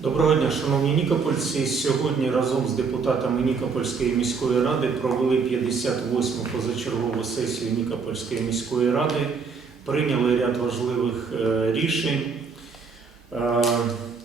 Доброго дня, шановні нікопольці. Сьогодні разом з депутатами Нікопольської міської ради провели 58-му позачергову сесію Нікопольської міської ради, прийняли ряд важливих е, рішень, Е,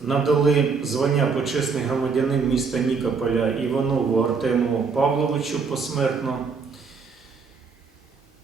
надали звання почесний громадянин міста Нікополя Іванову Артему Павловичу посмертно.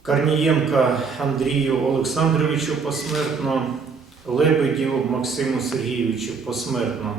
Корнієнка Андрію Олександровичу посмертно, Лебедю Максиму Сергійовичу посмертно.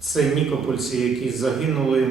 Це нікопольці, які загинули,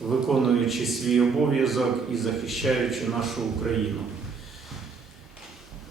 виконуючи свій обов'язок і захищаючи нашу Україну.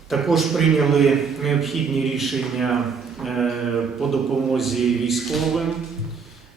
Також прийняли необхідні рішення е, по допомозі військовим,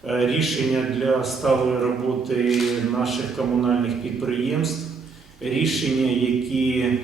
е, рішення для сталої роботи наших комунальних підприємств, рішення, які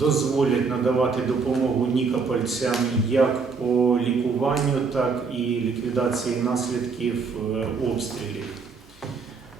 дозволять надавати допомогу нікопольцям як по лікуванню, так і ліквідації наслідків е, обстрілів.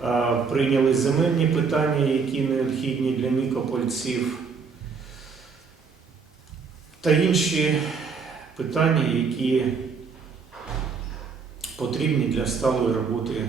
Е, Прийняли земельні питання, які необхідні для нікопольців, та інші питання, які потрібні для сталої роботи е,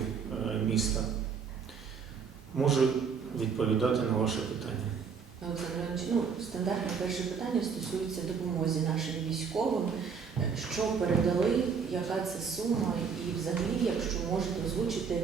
міста. Можу відповідати на ваше питання. Ну, стандартне перше питання стосується допомози нашим військовим. Е, Що передали, яка це сума, і взагалі, якщо можете озвучити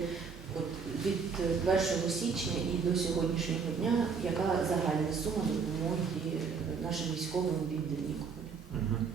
от від е, 1 січня і до сьогоднішнього дня, яка загальна сума допомоги е, нашим військовим від Нікополя? Мгм.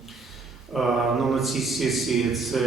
А, Ну, на цій сесії це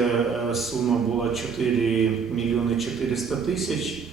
е, сума була 4 мільйони 400 тисяч.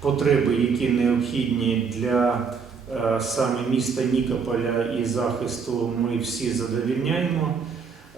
Потреби, які необхідні для е, саме міста Нікополя і захисту, ми всі задовільняємо.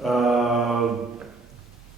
Е,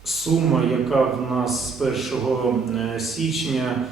Сума, яка в нас з 1 січня,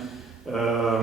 е,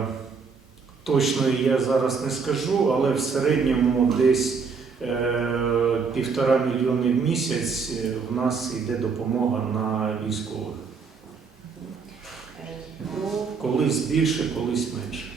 точно я зараз не скажу, але в середньому десь півтора мільйони в місяць в нас йде допомога на військових. Колись більше, колись менше.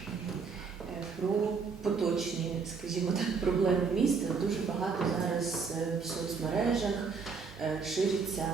Про поточні, скажімо так, проблеми міста дуже багато зараз е, в соцмережах е, шириться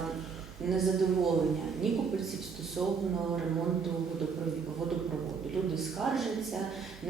незадоволення нікопольців стосовно ремонту водопроводу. Люди скаржаться,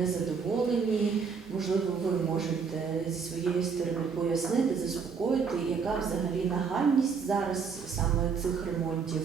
незадоволені. Можливо, ви можете зі своєї сторони пояснити, заспокоїти, яка взагалі нагальність зараз саме цих ремонтів.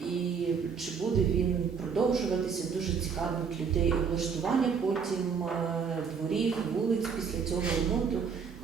І чи буде він продовжуватися? Дуже цікавить людей облаштування потім е, дворів, вулиць після цього ремонту.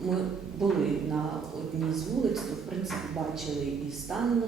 Ми були на одній з вулиць, то в принципі бачили і стан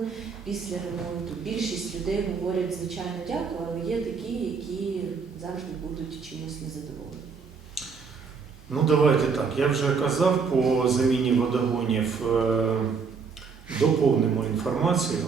після ремонту. Більшість людей говорять, звичайно, дякую, але є такі, які завжди будуть чимось незадоволені. Ну, давайте так. Я вже казав по заміні водогонів. е, Доповнимо інформацію.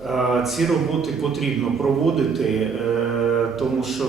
Е, Ці роботи потрібно проводити, е, тому що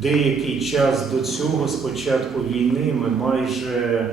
деякий час до цього, з початку війни, ми майже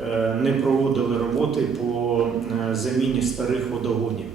е, не проводили роботи по заміні старих водогонів.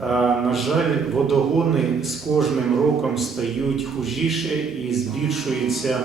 На жаль, водогони з кожним роком стають хужіше і збільшується,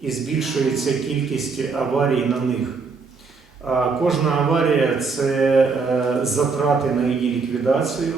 і збільшується кількість аварій на них. Кожна аварія це затрати на її ліквідацію,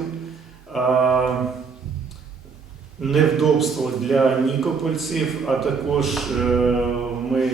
невдобство для нікопольців, а також е, ми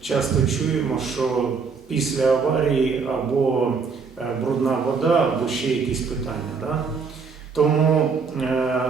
часто чуємо, що після аварії або е, брудна вода, або ще якісь питання. Да? Тому, е,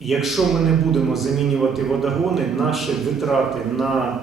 якщо ми не будемо замінювати водогони, наші витрати на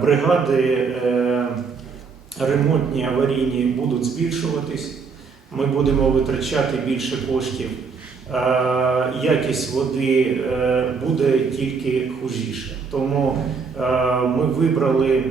бригади ремонтні аварійні будуть збільшуватись. Ми будемо витрачати більше коштів. Е, Якість води е, буде тільки хужіше. Тому е, ми вибрали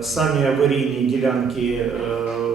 самі аварійні ділянки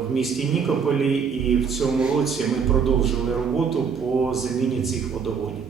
в місті Нікополі, і в цьому році ми продовжили роботу по заміні цих водогонів.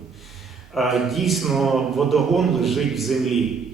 Дійсно, водогон лежить в землі.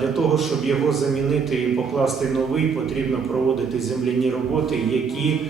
Для того, щоб його замінити і покласти новий, потрібно проводити земляні роботи, які,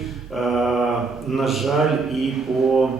на жаль, і по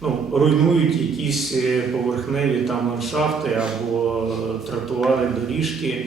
ну, руйнують якісь е, поверхневі там ландшафти або тротуари, доріжки.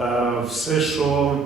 Е, Все, що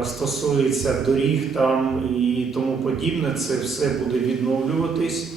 е, стосується доріг там і тому подібне, це все буде відновлюватись.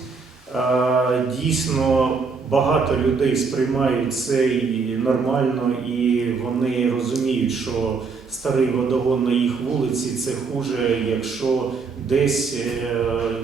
Е, Дійсно, багато людей сприймають це і нормально, і вони розуміють, що старий водогон на їх вулиці це хуже, якщо десь е,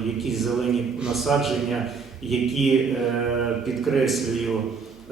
якісь зелені насадження, які е, підкреслюю,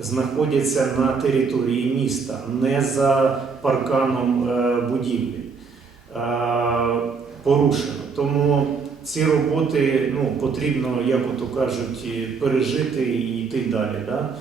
знаходяться на території міста, не за парканом е, будівлі. Порушено. Тому ці роботи ну, потрібно, як ото кажуть, пережити і йти далі. Да?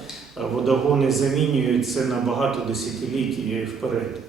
Водогони замінюють це на багато десятиліть вперед.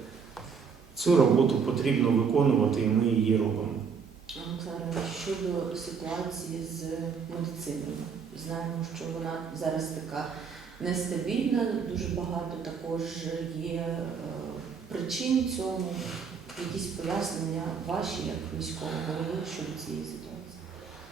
Цю роботу потрібно виконувати, і ми її робимо. Олександр, щодо ситуації з медициною, знаємо, що вона зараз така нестабільна, дуже багато також є е, причин цьому. Якісь пояснення ваші, як міського голови щодо цієї ситуації?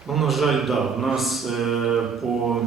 Ну, на жаль, да. У нас е, по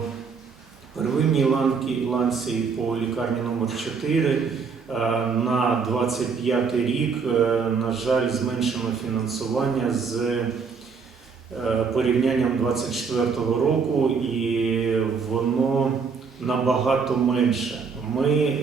первинній ланці, ланці по лікарні номер 4 е, на 25 рік, е, на жаль, зменшено фінансування з е, порівнянням 24 року, і воно набагато менше. Ми,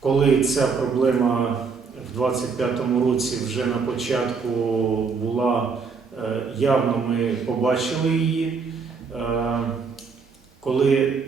коли ця проблема 25-му році вже на початку була Е, Явно ми побачили її. Е, Коли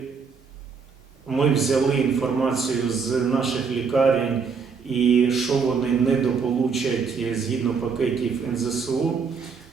ми взяли інформацію з наших лікарень і що вони недополучать згідно пакетів НЗСУ,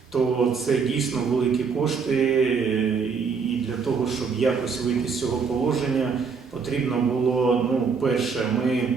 то це дійсно великі кошти. е, І для того, щоб якось вийти з цього положення, потрібно було, ну, перше, ми, е,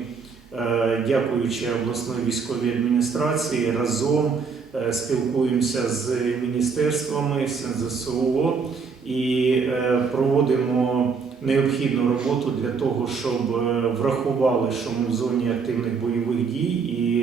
дякуючи обласної військовій адміністрації, разом е, спілкуємося з міністерствами, з НЗСО і е, проводимо необхідну роботу для того, щоб е, врахували, що ми в зоні активних бойових дій, і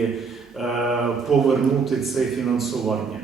е, повернути це фінансування.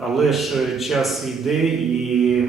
Але ж час йде і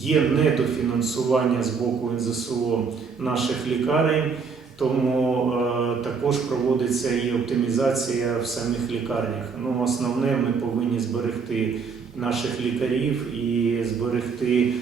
є недофінансування з боку НЗСО наших лікарень. Тому е, також проводиться і оптимізація в самих лікарнях. Ну, основне, ми повинні зберегти наших лікарів і зберегти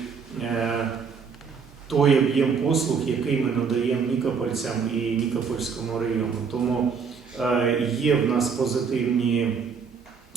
е, той об'єм послуг, який ми надаємо Нікопольцям і Нікопольському району. Тому е, є в нас позитивні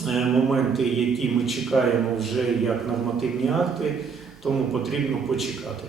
моменти, які ми чекаємо вже як нормативні акти, тому потрібно почекати.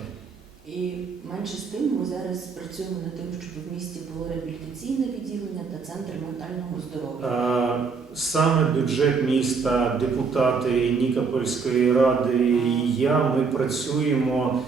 І менше з тим ми зараз працюємо над тим, щоб в місті було реабілітаційне відділення та центр ментального здоров'я. Саме бюджет міста, депутати Нікопольської ради і я, ми працюємо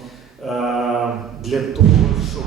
для того, щоб,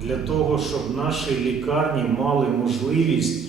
для того, щоб наші лікарні мали можливість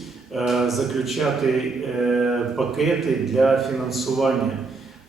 заключати е, пакети для фінансування.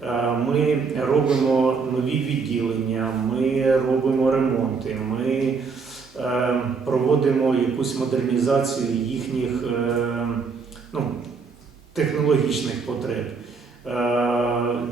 Е, Ми робимо нові відділення, ми робимо ремонти, ми е, проводимо якусь модернізацію їхніх е, ну, технологічних потреб.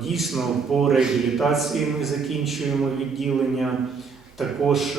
Дійсно, по реабілітації ми закінчуємо відділення. Також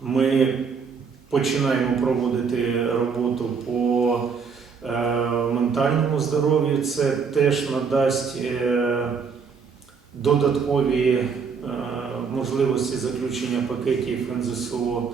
ми починаємо проводити роботу по ментальному здоров'ю. Це теж надасть е, додаткові е, можливості заключення пакетів НЗСО.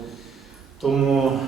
Тому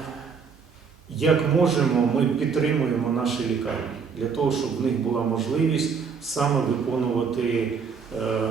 як можемо, ми підтримуємо наші лікарні для того, щоб в них була можливість саме виконувати е,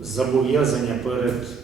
зобов'язання перед е,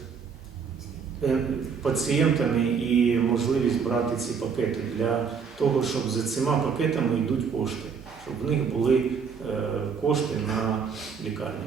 пацієнтами і можливість брати ці пакети для того, щоб за цими пакетами йдуть кошти, щоб в них були е, кошти на лікарні.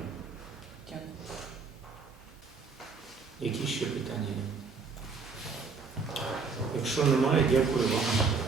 Дякую. Які ще питання? Якщо немає, дякую вам.